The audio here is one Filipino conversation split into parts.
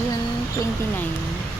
June 29.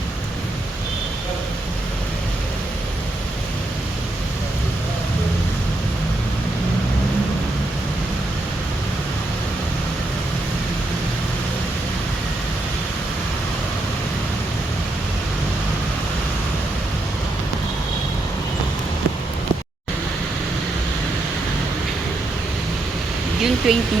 June 29.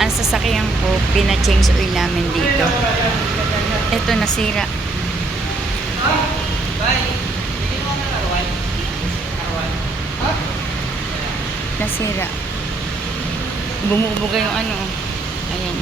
Ang sasakyan ko, pina-change oil namin dito. Ito nasira. Nasira. Bumubuga yung ano. Ayan.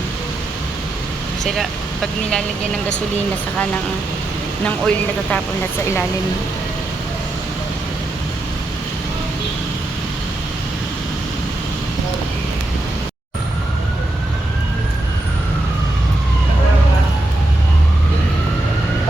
Sira. Pag nilalagyan ng gasolina saka ng, ng oil na tatapon na sa ilalim.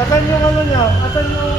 Asan yung ano niya? Asan yung...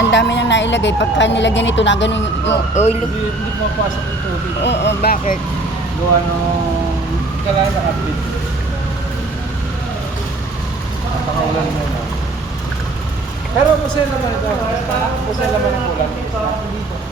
Ang dami na nailagay. Pagka nilagyan ito na ganun yung, yung oil. Hindi, hindi pumapasok yung tubig. Oo, bakit? Gawa nung... Kailangan nakapit. Napakaulan mo na. Pero musel naman ito. Musel naman ang ulan. Kasi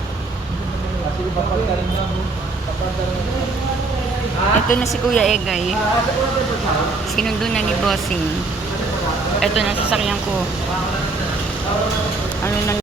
Ito na si Kuya Egay. Sinundo na ni Bossing. Ito na sasakyan ko. Ano nang